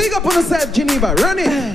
Big up on the side, Geneva, run it.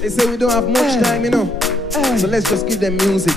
They say we don't have much time, you know. So let's just give them music.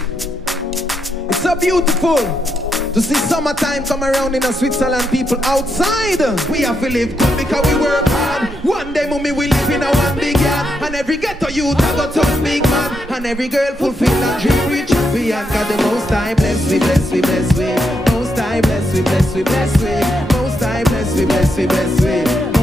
It's so beautiful to see summertime come around in a Switzerland people outside. We have to live good because we work hard. One day, mommy, we live in a one big yard. And every ghetto youth I got turn big man. And every girl fulfill a dream reach We and got the most time, bless we, bless we, bless we. Most time, bless we, bless we, bless we. Most time, bless we, bless we, bless we.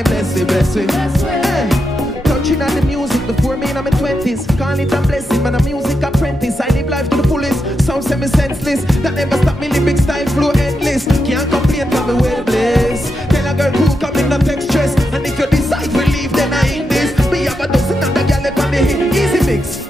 Most time, bless we, bless we. Hey. Touching on the music before me in my twenties. Call it a blessing, man, a music apprentice. I live life to the fullest. Sound semi senseless. That never stop me lyric style flow endless. Can't complain, cause me well blessed. Tell a girl who come in the text stress. And if you decide to leave, then I in this. Me have a dozen a gal up on the hit. Easy mix.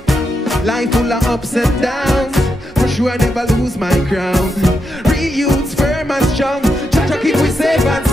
Life full of ups and downs. For sure I never lose my crown. Real youths firm and strong. Jah keep we safe and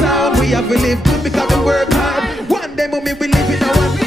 we have to live good because we work hard. One day, mommy, we live in a one.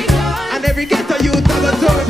And every ghetto youth have a turn.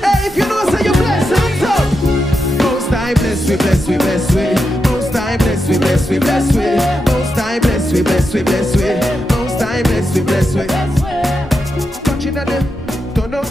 Hey, if you know, say you bless, hands up. Most time, bless, we bless, we bless, we. Most time, bless, we bless, we bless, we. Most time, bless, we bless, we bless, we. Most time, bless, we bless, we. Touching at them, turn up.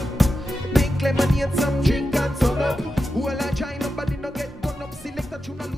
Make lemonade, some drink and turn up. Who will I try? Nobody no get done up. Select a tune